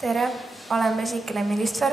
tere, olen Mesike Lemmi Listver.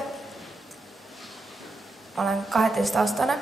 olen kaheteistaastane.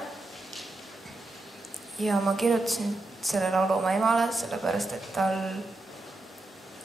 ja ma kirjutasin selle laulu oma emale, sellepärast et tal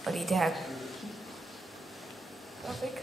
oli tihe graafik.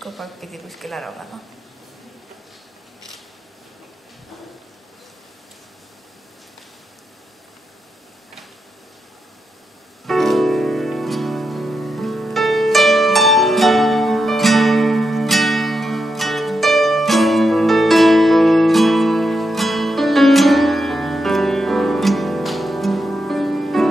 kogu aeg pidi kuskil ära olema.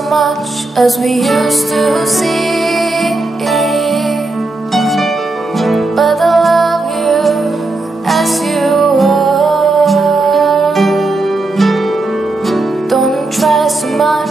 So much as we used to see. But I love you as you are. Don't try so much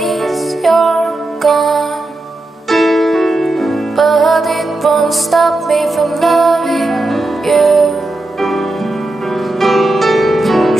days you're gone. But it won't stop me from loving you.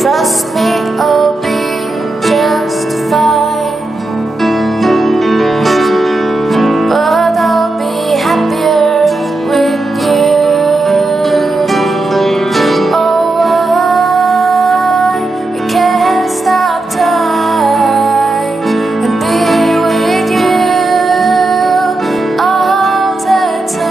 Trust me,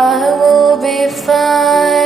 I will be fine.